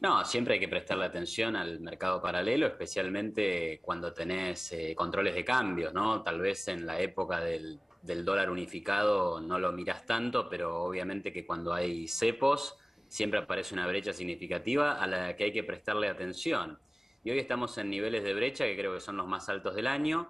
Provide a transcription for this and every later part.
No, siempre hay que prestarle atención al mercado paralelo, especialmente cuando tenés eh, controles de cambio, ¿no? Tal vez en la época del, del dólar unificado no lo mirás tanto, pero obviamente que cuando hay cepos siempre aparece una brecha significativa a la que hay que prestarle atención. Y hoy estamos en niveles de brecha que creo que son los más altos del año.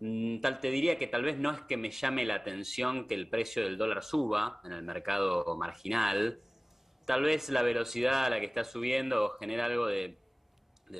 Mm, tal te diría que tal vez no es que me llame la atención que el precio del dólar suba en el mercado marginal. Tal vez la velocidad a la que está subiendo genera algo de,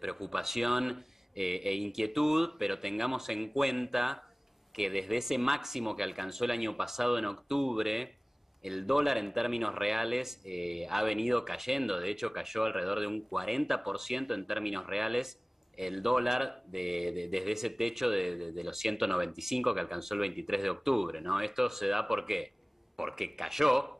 preocupación eh, e inquietud, pero tengamos en cuenta que desde ese máximo que alcanzó el año pasado en octubre, el dólar en términos reales eh, ha venido cayendo, de hecho cayó alrededor de un 40% en términos reales el dólar desde ese techo de, los 195 que alcanzó el 23 de octubre. ¿no? Esto se da ¿por qué? porque cayó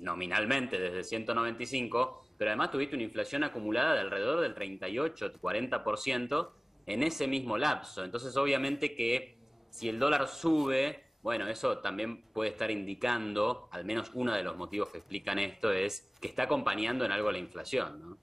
nominalmente desde 195, pero además tuviste una inflación acumulada de alrededor del 38-40% en ese mismo lapso. Entonces obviamente que si el dólar sube, bueno, eso también puede estar indicando, al menos uno de los motivos que explican esto es que está acompañando en algo la inflación.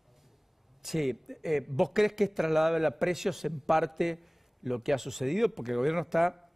Sí, eh, ¿vos crees que es trasladable a precios en parte lo que ha sucedido? Porque el gobierno está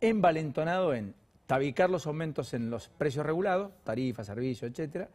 envalentonado en tabicar los aumentos en los precios regulados, tarifas, servicios, etcétera,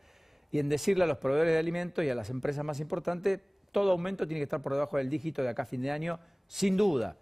y en decirle a los proveedores de alimentos y a las empresas más importantes, todo aumento tiene que estar por debajo del dígito de acá a fin de año, sin duda,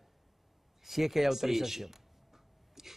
si es que hay autorización.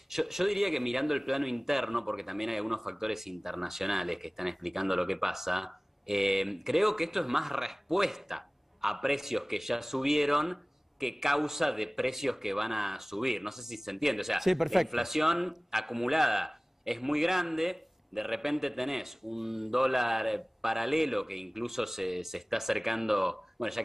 Yo, diría que mirando el plano interno, porque también hay algunos factores internacionales que están explicando lo que pasa, eh, creo que esto es más respuesta a precios que ya subieron que causa de precios que van a subir. No sé si se entiende. O sea, la inflación acumulada es muy grande, de repente tenés un dólar paralelo que incluso se, se está acercando, bueno, ya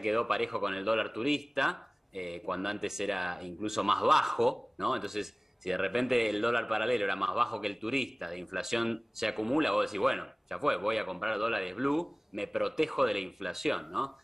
quedó parejo con el dólar turista, eh, cuando antes era incluso más bajo, ¿no? Entonces si de repente el dólar paralelo era más bajo que el turista, de inflación se acumula, vos decís, bueno, ya fue, voy a comprar dólares blue, me protejo de la inflación, ¿no?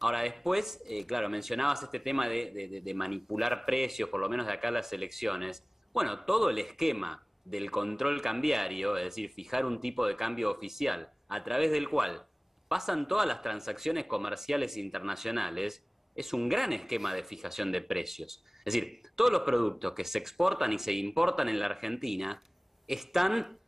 Ahora después, eh, claro, mencionabas este tema de, manipular precios, por lo menos de acá las elecciones. Bueno, todo el esquema del control cambiario, es decir, fijar un tipo de cambio oficial, a través del cual pasan todas las transacciones comerciales internacionales, es un gran esquema de fijación de precios. Es decir, todos los productos que se exportan y se importan en la Argentina están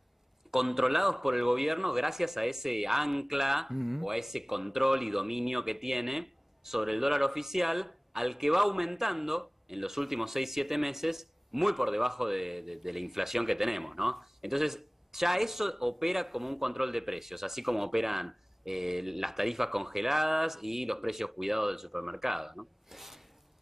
controlados por el gobierno gracias a ese ancla o a ese control y dominio que tiene sobre el dólar oficial, al que va aumentando en los últimos 6-7 meses, muy por debajo de, la inflación que tenemos, ¿no? Entonces, ya eso opera como un control de precios, así como operan eh, las tarifas congeladas y los precios cuidados del supermercado. ¿no?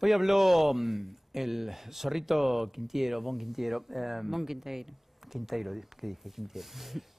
Hoy habló mm, el zorrito Quintiero, Bon Quintiero. Eh, bon Quinteiro. Quinteiro, ¿qué dije? Quintiero.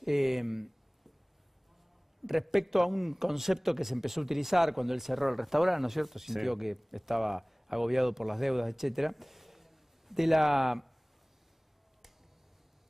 Eh, respecto a un concepto que se empezó a utilizar cuando él cerró el restaurante, ¿no es cierto? Sintió que estaba agobiado por las deudas, etcétera. De la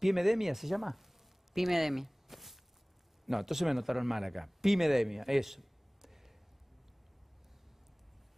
Pimedemia, ¿se llama? Pimedemia. No, entonces me anotaron mal acá. Pimedemia, eso.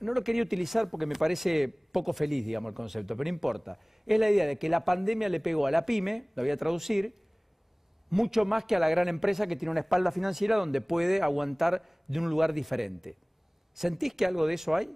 No lo quería utilizar porque me parece poco feliz, digamos, el concepto, pero no importa. Es la idea de que la pandemia le pegó a la pyme, lo voy a traducir, mucho más que a la gran empresa que tiene una espalda financiera donde puede aguantar de un lugar diferente. ¿Sentís que algo de eso hay?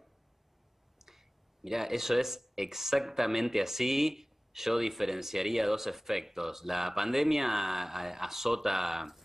Mira, eso es exactamente así. Yo diferenciaría dos efectos. La pandemia azota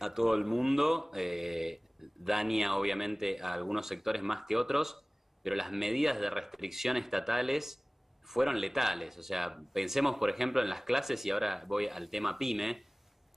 a todo el mundo, eh, daña obviamente a algunos sectores más que otros, pero las medidas de restricción estatales fueron letales. O sea, pensemos por ejemplo en las clases y ahora voy al tema pyme,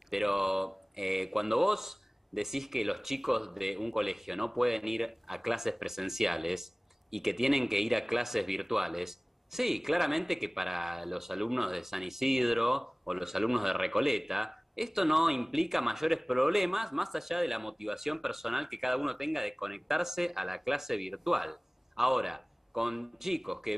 pero eh, cuando vos decís que los chicos de un colegio no pueden ir a clases presenciales y que tienen que ir a clases virtuales, sí, claramente que para los alumnos de San Isidro o los alumnos de Recoleta, esto no implica mayores problemas más allá de la motivación personal que cada uno tenga de conectarse a la clase virtual. Ahora, con chicos que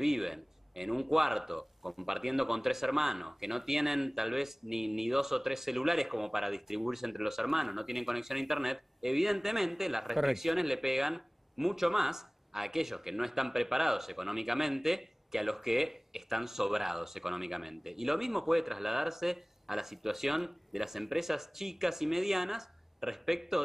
viven en un cuarto compartiendo con tres hermanos, que no tienen tal vez ni, dos o tres celulares como para distribuirse entre los hermanos, no tienen conexión a Internet, evidentemente las restricciones le pegan mucho más a aquellos que no están preparados económicamente que a los que están sobrados económicamente. Y lo mismo puede trasladarse a la situación de las empresas chicas y medianas respecto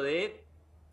de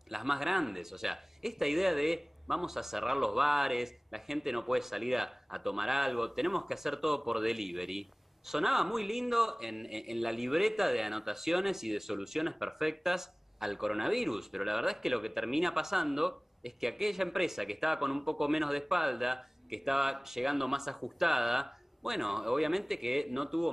las más grandes. O sea, esta idea de vamos a cerrar los bares, la gente no puede salir a, tomar algo, tenemos que hacer todo por delivery, sonaba muy lindo en, la libreta de anotaciones y de soluciones perfectas al coronavirus, pero la verdad es que lo que termina pasando es que aquella empresa que estaba con un poco menos de espalda, que estaba llegando más ajustada, bueno, obviamente que no tuvo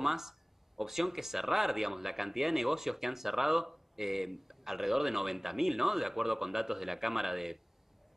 más opción que cerrar, digamos, la cantidad de negocios que han cerrado, eh, alrededor de 90.000, ¿no? De acuerdo con datos de la Cámara de,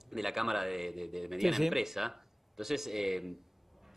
de la Cámara de, de, Mediana Empresa. Entonces, eh,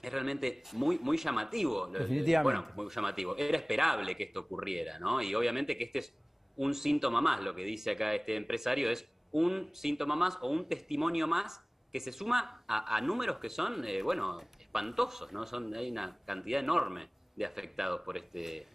es realmente muy, muy llamativo. Definitivamente. Bueno, muy llamativo. Era esperable que esto ocurriera, ¿no? Y obviamente que este es un síntoma más, lo que dice acá este empresario, es un síntoma más o un testimonio más que se suma a, números que son, eh, bueno, espantosos, ¿no? Son, hay una cantidad enorme de afectados por este...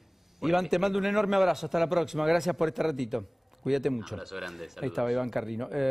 Iván, te mando un enorme abrazo. Hasta la próxima. Gracias por este ratito. Cuídate mucho. Un abrazo grande. Ahí estaba Iván Carrino. Eh,